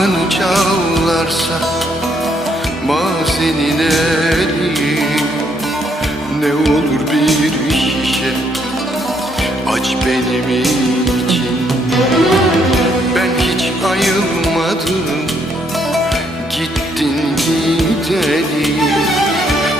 Bağrını çalarsa Bağ senin elin Ne olur bir şişe Aç benim için. Ben hiç ayılmadım Gittin gidelim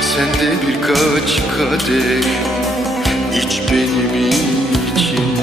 Sen de birkaç kadeh İç benim için.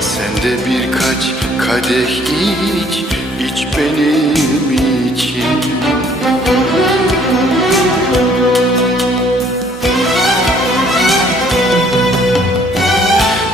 Sen de birkaç kadeh iç iç benim için.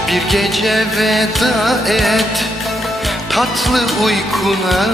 Bir gece veda et tatlı uykuna.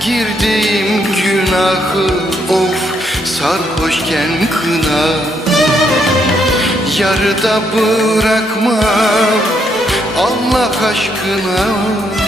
Girdiğim günahı of sarhoşken kına. Yarıda bırakmam Allah aşkına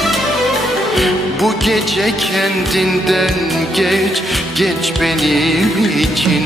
Bu gece kendinden geç geç benim için.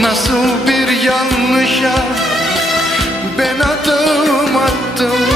Nasıl bir yanlışa ben adım attım.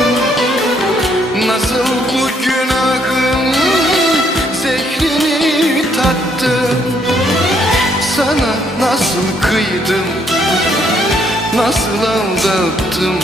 Nasıl bu günahın zehrini tattım. Sana nasıl kıydım Nasıl aldattım.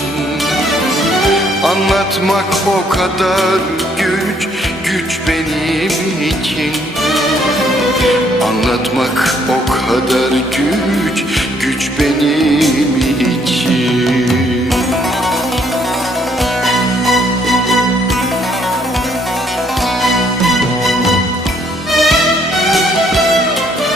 Anlatmak o kadar güç benim için. Anlatmak o kadar güç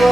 Hoş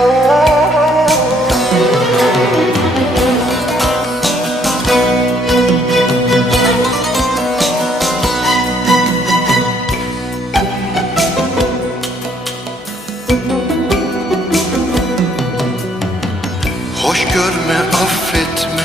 görme affetme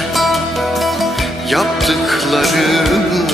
Yaptıklarımı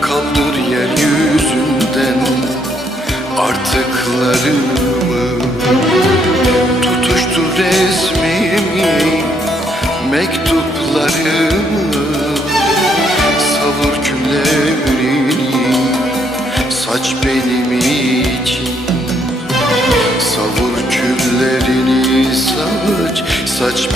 Kaldır yeryüzünden Artıklarımı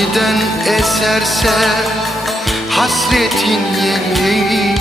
Maziden eserse hasretin yeni.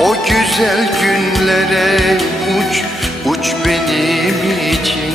O güzel günlere uç, uç benim için.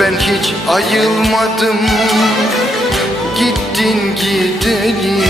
Ben hiç ayılmadım Gittin gideli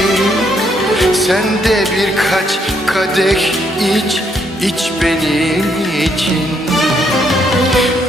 Sen de birkaç kadeh iç iç benim için.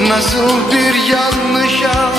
Nasıl bir yanlışa